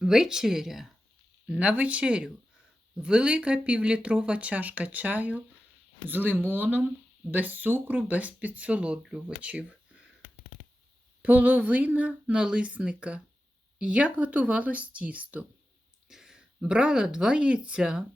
Вечеря. На вечерю велика півлітрова чашка чаю з лимоном, без цукру, без підсолоджувачів. Половина налисника. Як готувалось тісто? Брала 2 яйця,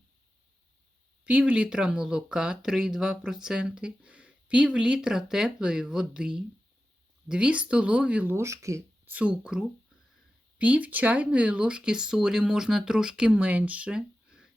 пів літра молока 3,2%, пів літра теплої води, 2 столові ложки цукру, пів чайної ложки солі, можна трошки менше,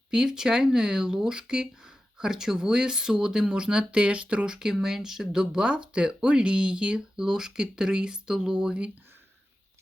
пів чайної ложки харчової соди, можна теж трошки менше. Добавте олії ложки 3 столові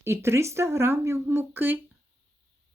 і 300 грамів муки.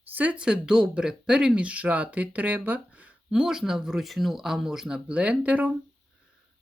Все це добре перемішати треба. Можна вручну, а можна блендером.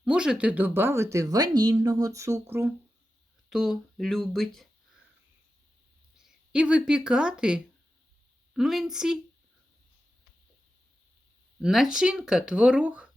Можете додати ванільного цукру, хто любить. І випікати млинці. Начинка творог.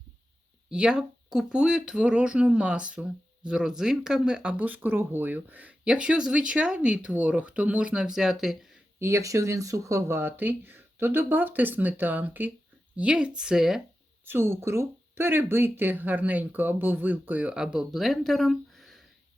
Я купую творожну масу з родзинками або з корогою. Якщо звичайний творог, то можна взяти, і якщо він суховатий, то додавте сметанки, яйце, цукру, перебийте гарненько або вилкою, або блендером,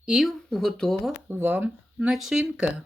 і готова вам начинка.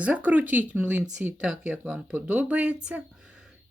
Закрутіть млинці так, як вам подобається,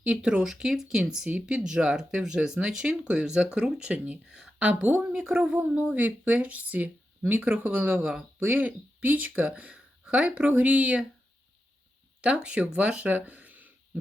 і трошки в кінці піджарте вже з начинкою закручені, або в мікроволновій печці, мікрохвилова пічка, хай прогріє так, щоб ваша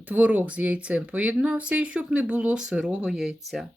творог з яйцем поєднався і щоб не було сирого яйця.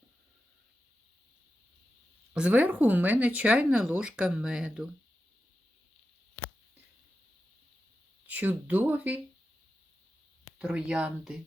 Зверху у мене чайна ложка меду. Чудові троянди.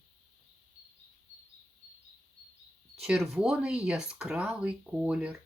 Червоний яскравий колір.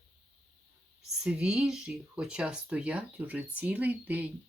Свіжі, хоча стоять уже цілий день.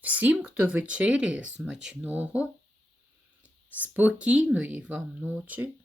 Всім, хто вечеряє смачного, спокійної вам ночі.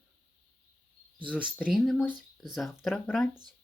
Зустрінемось завтра вранці.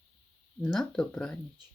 На добраніч.